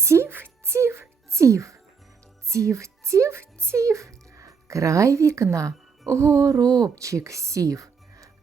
Ців, ців, ців, ців, ців, ців. Край вікна горобчик сів,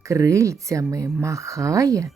крильцями махає,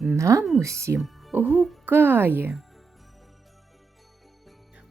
нам усім гукає.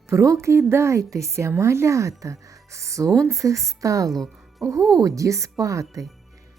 Прокидайтеся, малята, сонце встало, годі спати.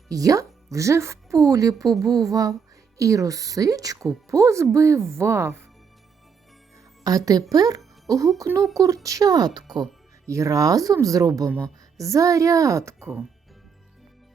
Я вже в полі побував і росичку позбивав. А тепер гукну курчатко і разом зробимо зарядку.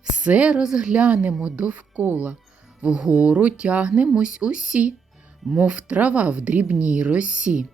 Все розглянемо довкола, вгору тягнемось усі, мов трава в дрібній росі.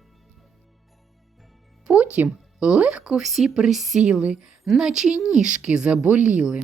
Потім легко всі присіли, наче ніжки заболіли.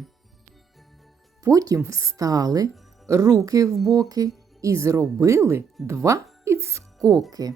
Потім встали, руки в боки і зробили два підскоки.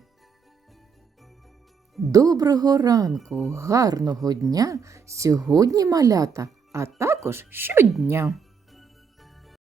Доброго ранку, гарного дня сьогодні малята, а також щодня.